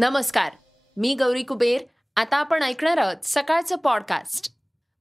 नमस्कार मी गौरी कुबेर. आता आपण ऐकणार आहोत सकाळचं पॉडकास्ट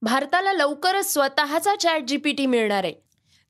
भारताला लवकरच स्वतःचा चॅट जीपीटी मिळणार आहे.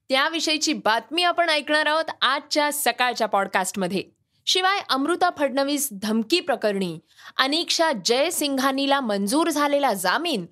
त्याविषयीची बातमी आपण ऐकणार आहोत आजच्या सकाळच्या पॉडकास्टमध्ये शिवाय अमृता फडणवीस धमकी प्रकरणी अनिक्षा जयसिंघानीला मंजूर झालेला जामीन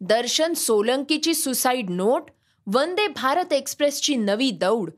दर्शन सोलंकीची सुसाईड नोट वंदे भारत एक्सप्रेसची नवी दौड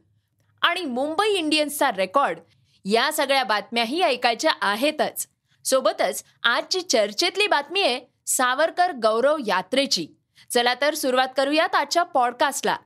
आणि मुंबई इंडियन्सचा रेकॉर्ड या सगळ्या बातम्याही ऐकायच्या आहेतच. सोबतच आजची चर्चेतली बातमी आहे सावरकर गौरव यात्रेची. चला तर सुरुवात करूयात आजच्या पॉडकास्टला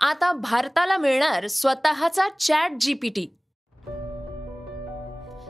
आता भारताला मिळणार स्वतःचा चॅट जीपीटी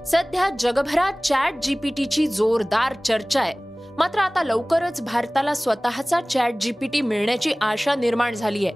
सध्या जगभरात चॅट जीपीटीची जोरदार चर्चा आहे. मात्र आता लवकरच भारताला स्वतःचा चॅट जीपीटी मिळण्याची आशा निर्माण झाली आहे.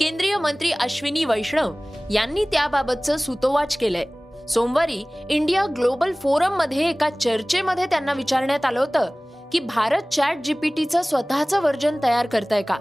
केंद्रीय मंत्री अश्विनी वैष्णव यांनी त्याबाबतचं सुतोवाच केलंय. सोमवारी इंडिया ग्लोबल फोरममध्ये एका चर्चेमध्ये त्यांना विचारण्यात आलं होतं की भारत चॅट जीपीटीचं स्वतःचं वर्जन तयार करताय का?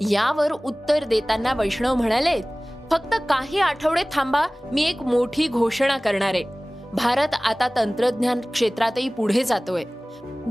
यावर उत्तर देताना वैष्णव म्हणाले फक्त काही आठवडे थांबा मी एक मोठी घोषणा करणार आहे. भारत आता तंत्रज्ञान क्षेत्रातही पुढे जातोय.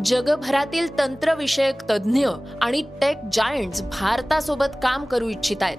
जगभरातील तंत्रविषयक तज्ज्ञ आणि टेक जायंट्स भारतासोबत काम करू इच्छित आहेत.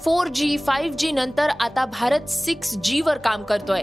फोर जी फाईव्ह जी नंतर आता भारत सिक्स जी वर काम करतोय.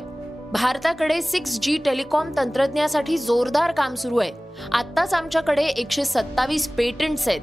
भारताकडे सिक्स जी टेलिकॉम तंत्रज्ञासाठी जोरदार काम सुरू आहे. आत्ताच आमच्याकडे एकशे सत्तावीस पेटंट्स आहेत.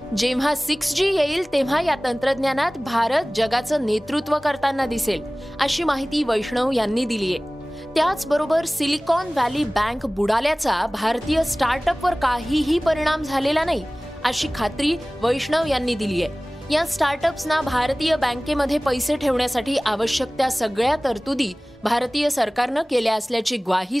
जेव्हा सिक्स जी येईल तेव्हा या तंत्रज्ञानात भारत जगाचं नेतृत्व करताना दिसेल अशी माहिती वैष्णव यांनी दिली आहे. त्याचबरोबर सिलिकॉन व्हॅली बँक बुडाल्याचा भारतीय स्टार्टअपवर काहीही परिणाम झालेला नाही अशी खात्री वैष्णव यांनी दिली आहे. या स्टार्टअप्सना भारतीय बँकेमध्ये पैसे ठेवण्यासाठी आवश्यक त्या सगळ्या तरतुदी भारतीय सरकारनं केल्या असल्याची ग्वाही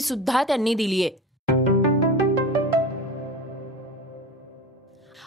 सुद्धा त्यांनी दिली आहे.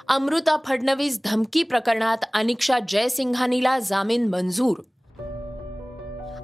अमृता फडणवीस धमकी प्रकरणात अनिक्षा जयसिंघानीला जामीन मंजूर.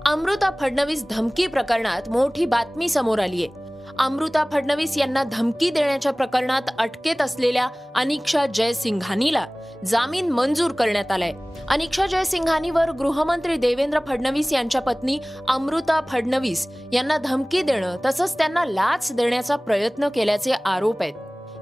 अमृता फडणवीस धमकी प्रकरणात मोठी बातमी समोर आली आहे अमृता फडणवीस यांना धमकी देण्याच्या प्रकरणात अटकेत असलेल्या अनिक्षा जयसिंघानीला जामीन मंजूर करण्यात आलाय. अनिक्षा जयसिंघानीवर गृहमंत्री देवेंद्र फडणवीस यांच्या पत्नी अमृता फडणवीस यांना धमकी देणं तसंच त्यांना लाच देण्याचा प्रयत्न केल्याचे आरोप आहेत.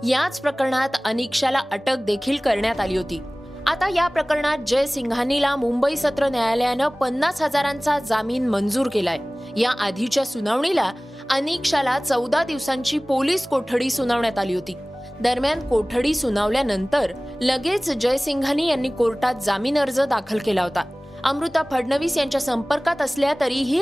याच प्रकरणात अनिक्षाला अटक देखील करण्यात आली होती. आता या प्रकरणात जय सिंघानीला मुंबई सत्र न्यायालयानं पन्नास हजारांचा जामीन मंजूर केलाय. या आधीच्या सुनावणीला अनिक्षाला चौदा दिवसांची पोलीस कोठडी सुनावण्यात आली होती. दरम्यान कोठडी सुनावल्यानंतर लगेच जयसिंघानी यांनी कोर्टात जामीन अर्ज दाखल केला होता. अमृता फडणवीस यांच्या संपर्कात असल्या तरीही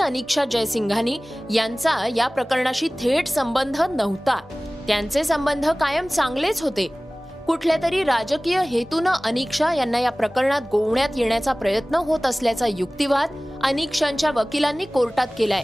अनिक्षा जयसिंघानी यांचा या प्रकरणाशी थेट संबंध नव्हता. त्यांचे संबंध कायम चांगलेच होते. कुठल्या तरी राजकीय हेतूनं अनिक्षा यांना या प्रकरणात गोवण्यात येण्याचा प्रयत्न होत असल्याचा युक्तिवाद अनिक्षांच्या वकिलांनी कोर्टात केलाय.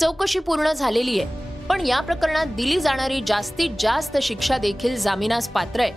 चौकशी पूर्ण झालेली आहे. पण या प्रकरणात दिली जाणारी जास्तीत जास्त शिक्षा देखील जामिनास पात्र आहे.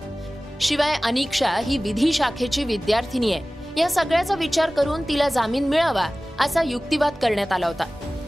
शिवाय अनिक्षा ही विधी शाखेची विद्यार्थिनी आहे. या सगळ्याचा विचार करून तिला जामीन मिळावा असा युक्तिवाद करण्यात आला होता.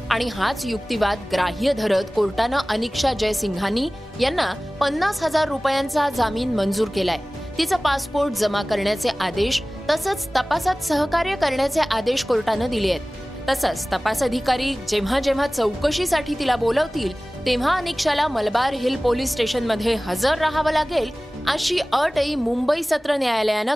आणि हाच युक्तिवाद ग्राह्य धरत कोर्टानं अनिक्षा जयसिंघानी यांना पन्नास हजार रुपयांचा जामीन मंजूर केलाय. तिचा पासपोर्ट जमा करण्याचे आदेश तसंच तपासात सहकार्य करण्याचे आदेश कोर्टानं दिले आहेत. तसंच तपास अधिकारी जेव्हा जेव्हा चौकशीसाठी तिला बोलवतील तेव्हा अनिक्षाला मलबार हिल पोलीस स्टेशनमध्ये हजर राहावं लागेल अशी अटही मुंबई सत्र न्यायालयानं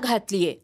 घातलीये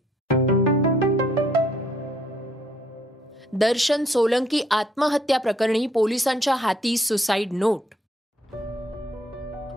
दर्शन सोलंकी आत्महत्या प्रकरणी पोलिसांच्या हाती suicide note.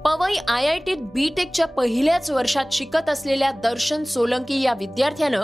Powai I I टीत बीटेकच्या पहिल्याच वर्षात शिकत असलेल्या दर्शन सोलंकी या विद्यार्थ्यानं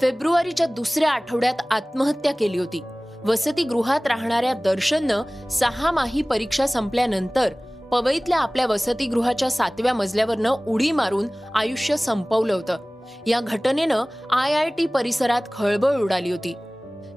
फेब्रुवारीच्या दुसऱ्या आठवड्यात आत्महत्या केली होती. वसतिगृहात राहणाऱ्या दर्शननं सहा माही परीक्षा संपल्यानंतर पवईतल्या आपल्या वसतिगृहाच्या सातव्या मजल्यावरनं उडी मारून आयुष्य संपवलं होतं. या घटनेनं आय आय टी परिसरात खळबळ उडाली होती.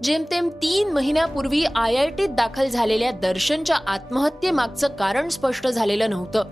जेमतेम तीन महिन्यापूर्वी आय आय टीत दाखल झालेल्या दर्शनच्या आत्महत्येमागचं कारण स्पष्ट झालेलं नव्हतं.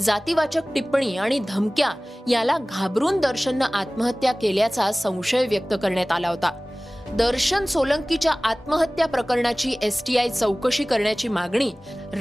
जातीवाचक टिप्पणी आणि धमक्या याला घाबरून दर्शननं आत्महत्या केल्याचा संशय व्यक्त करण्यात आला होता. दर्शन सोलंकीच्या आत्महत्या प्रकरणाची एसटीआय चौकशी करण्याची मागणी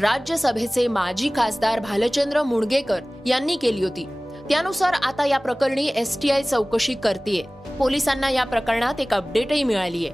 राज्यसभेचे माजी खासदार भालचंद्र मुणगेकर यांनी केली होती. त्यानुसार आता या प्रकरणी एसटीआय चौकशी करतेय. पोलिसांना या प्रकरणात एक अपडेटही मिळालीय.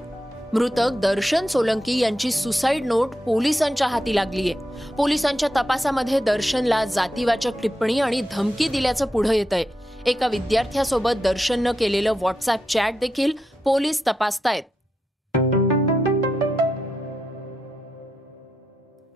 मृतक दर्शन सोलंकी यांची सुसाईड नोट पोलिसांच्या हाती लागलीय. पोलिसांच्या तपासामध्ये दर्शनला जातीवाचक टिप्पणी आणि धमकी दिल्याचं पुढे येत आहे एका विद्यार्थ्यासोबत दर्शननं केलेलं व्हॉट्सअप चॅट देखील पोलीस तपासतायत.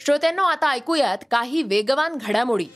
श्रोत्यांनो आता ऐकूयात काही वेगवान घडामोडी.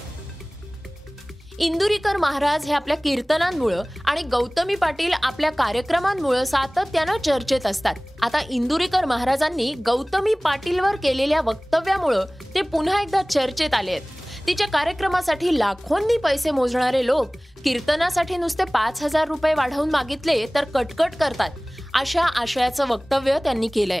इंदुरीकर महाराज हे आपल्या कीर्तनांमुळं आणि गौतमी पाटील आपल्या कार्यक्रमांमुळं सातत्यानं चर्चेत असतात. आता इंदुरीकर महाराजांनी गौतमी पाटीलवर केलेल्या वक्तव्यामुळं ते पुन्हा एकदा चर्चेत आले आहेत तिच्या कार्यक्रमासाठी लाखोंनी पैसे मोजणारे लोक कीर्तनासाठी नुसते पाच हजार रुपये वाढवून मागितले तर कटकट करतात अशा आशयाचं वक्तव्य त्यांनी केलंय.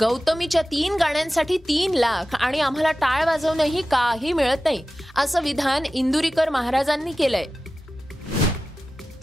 गौतमीच्या तीन गाण्यांसाठी तीन लाख आणि आम्हाला टाळ वाजवणंही काही मिळत नाही असं विधान इंदुरीकर महाराजांनी केलंय.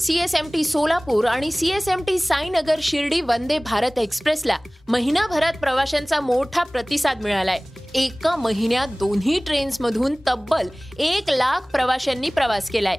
सीएसएमटी सोलापूर आणि सीएसएमटी साईनगर शिर्डी वंदे भारत एक्सप्रेसला महिनाभरात प्रवाशांचा मोठा प्रतिसाद मिळालाय. एका महिन्यात दोन्ही ट्रेन्समधून तब्बल एक लाख प्रवाशांनी प्रवास केलाय.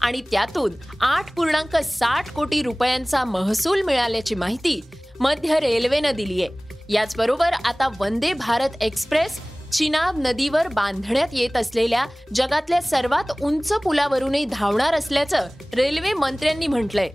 आणि त्यातून आठ पूर्णांक साठ कोटी रुपयांचा महसूल मिळाल्याची माहिती मध्य रेल्वेनं दिली आहे याचबरोबर आता वंदे भारत एक्सप्रेस चिनाब नदीवर बांधण्यात येत असलेल्या जगातल्या सर्वात उंच पुलावरूनही धावणार असल्याचं रेल्वे मंत्र्यांनी म्हटलंय.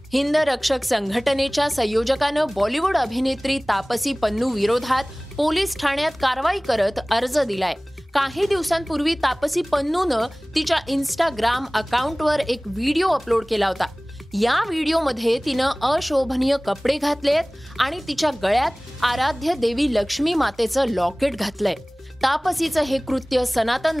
हिंद रक्षक संघटनेच्या संयोजकानं बॉलिवूड अभिनेत्री तापसी पन्नू विरोधात पोलीस ठाण्यात कारवाई करत अर्ज दिलाय. काही दिवसांपूर्वी तापसी पन्नूनं तिच्या इन्स्टाग्राम अकाउंटवर एक व्हिडिओ अपलोड केला होता. या व्हिडिओमध्ये तिनं अशोभनीय कपडे घातलेत आणि तिच्या गळ्यात आराध्य देवी लक्ष्मी मातेचं लॉकेट घातलंय. तापसीचं हे कृत्य सनातन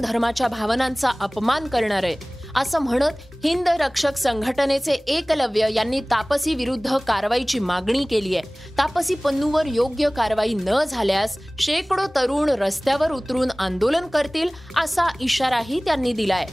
धर्माच्या भावनांचा अपमान करणार आहे. असं म्हणत हिंद रक्षक संघटनेचे एकलव्य यांनी तापसी विरुद्ध कारवाईची मागणी केली आहे. तापसी पन्नूवर योग्य कारवाई न झाल्यास शेकडो तरुण रस्त्यावर उतरून आंदोलन करतील असा इशाराही त्यांनी दिलाय.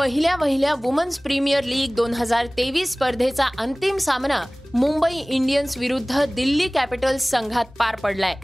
पहिल्या वहिल्या वुमन्स प्रीमियर लीग दोन हजार तेवीस स्पर्धेचा अंतिम सामना मुंबई इंडियन्स विरुद्ध दिल्ली कॅपिटल्स संघात पार पडलाय.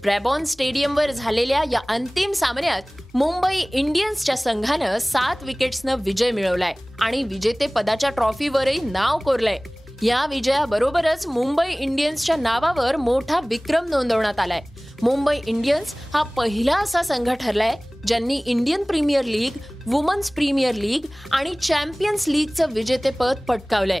ब्रॅबॉन स्टेडियमवर झालेल्या या अंतिम सामन्यात मुंबई इंडियन्सच्या संघानं सात विकेट्सनं विजय मिळवलाय आणि विजेतेपदाच्या ट्रॉफीवरही नाव कोरलंय. या विजयाबरोबरच मुंबई इंडियन्सच्या नावावर मोठा विक्रम नोंदवण्यात आलाय. मुंबई इंडियन्स हा पहिला असा संघ ठरलाय ज्यांनी Indian Premier League Women's Premier League आणि चॅम्पियन्स लीगचं विजेतेपद पटकावलंय.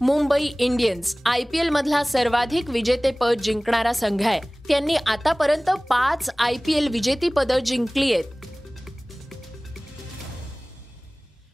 Mumbai Indians I P L मधला सर्वाधिक विजेतेपद जिंकणारा संघ आहे. त्यांनी आतापर्यंत पाच आय पी एल विजेतीपदं जिंकली आहेत.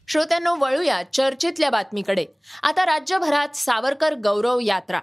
श्रोत्यांनो वळूया चर्चेतल्या बातमीकडे. आता राज्यभरात सावरकर गौरव यात्रा.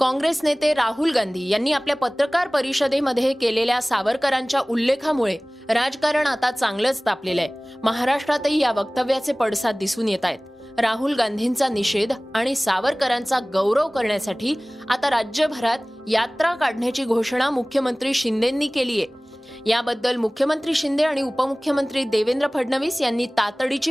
काँग्रेस नेते राहुल गांधी यांनी आपल्या पत्रकार परिषदेमध्ये केलेल्या सावरकरांच्या उल्लेखामुळे राजकारण आता चांगलंच तापलेलं आहे. महाराष्ट्रातही या वक्तव्याचे पडसाद दिसून येत आहेत. राहुल गांधींचा निषेध आणि सावरकरांचा गौरव करण्यासाठी आता राज्यभरात यात्रा काढण्याची घोषणा मुख्यमंत्री शिंदेंनी केली आहे याबद्दल मुख्यमंत्री शिंदे आणि उपमुख्यमंत्री देवेंद्र फडणवीस यांनी तातडीची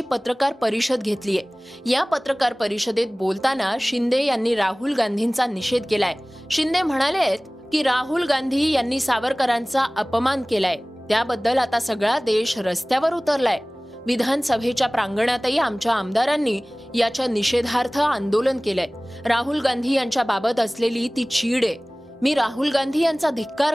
पत्रकार परिषद घेतली आहे. या पत्रकार परिषदेत बोलताना शिंदे यांनी राहुल गांधींचा निषेध केलाय. शिंदे म्हणाले आहेत की राहुल गांधी यांनी सावरकरांचा अपमान केलाय. त्याबद्दल आता सगळा देश रस्त्यावर उतरलाय. विधानसभेच्या प्रांगणातही आमच्या आमदारांनी याच्या निषेधार्थ आंदोलन केलंय. राहुल गांधी यांच्या बाबत असलेली ती चीड आहे. मी राहुल गांधी यांचा धिक्कार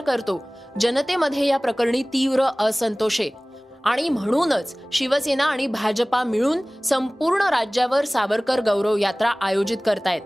करतो. जनतेमध्ये या प्रकरणी तीव्र असंतोष. आहे आणि म्हणूनच शिवसेना आणि भाजपा मिळून संपूर्ण राज्यावर सावरकर गौरव यात्रा आयोजित करतायत.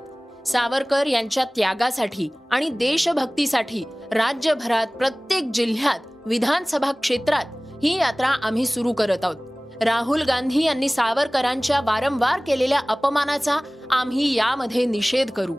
सावरकर यांच्या त्यागासाठी आणि देशभक्तीसाठी राज्यभरात प्रत्येक जिल्ह्यात विधानसभा क्षेत्रात ही यात्रा आम्ही सुरू करत आहोत. राहुल गांधी यांनी सावरकरांच्या वारंवार केलेल्या अपमानाचा आम्ही यामध्ये निषेध करू.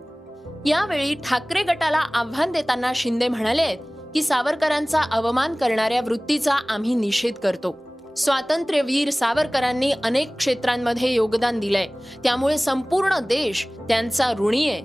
यावेळी ठाकरे गटाला आव्हान देताना शिंदे म्हणाले की सावरकरांचा अवमान करणाऱ्या वृत्तीचा आम्ही निषेध करतो. स्वातंत्र्यवीर सावरकरांनी अनेक क्षेत्रांमध्ये योगदान दिलंय. त्यामुळे संपूर्ण देश त्यांचा ऋणी आहे.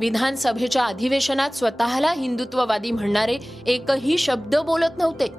विधानसभेच्या अधिवेशनात स्वतःला हिंदुत्ववादी म्हणणारे एकही शब्द बोलत नव्हते.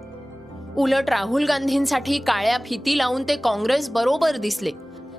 उलट राहुल गांधींसाठी काळ्या फिती लावून ते काँग्रेस बरोबर दिसले.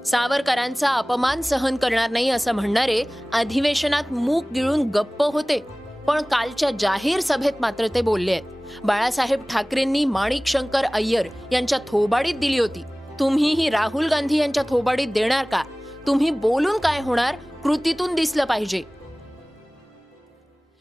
सावरकरांचा अपमान सहन करणार नाही असं म्हणणारे अधिवेशनात मूक गिळून गप्प होते. पण कालच्या जाहीर सभेत मात्र ते बोलले आहेत. बाळासाहेब ठाकरेंनी माणिक शंकर अय्यर यांच्या थोबाडीत दिली होती. तुम्हीही राहुल गांधी यांच्या थोबाडीत देणार का? तुम्ही बोलून काय होणार? कृतीतून दिसलं पाहिजे.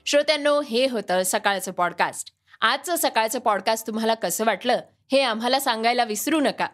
श्रोत्यांनो हे होतं सकाळचं पॉडकास्ट आजचं सकाळचं पॉडकास्ट तुम्हाला कसं वाटलं हे आम्हाला सांगायला विसरू नका.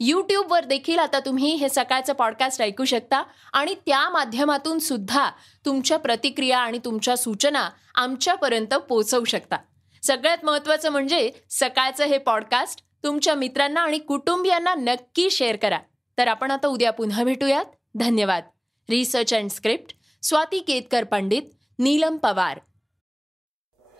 यूट्यूबवर देखील आता तुम्ही हे सकाळचं पॉडकास्ट ऐकू शकता आणि त्या माध्यमातून सुद्धा तुमच्या प्रतिक्रिया आणि तुमच्या सूचना आमच्यापर्यंत पोचवू शकता. सगळ्यात महत्त्वाचं म्हणजे सकाळचं हे पॉडकास्ट तुमच्या मित्रांना आणि कुटुंबियांना नक्की शेअर करा. तर आपण आता उद्या पुन्हा भेटूयात. धन्यवाद. Research and script Swati Ketkar Pandit. Neelam Pawar.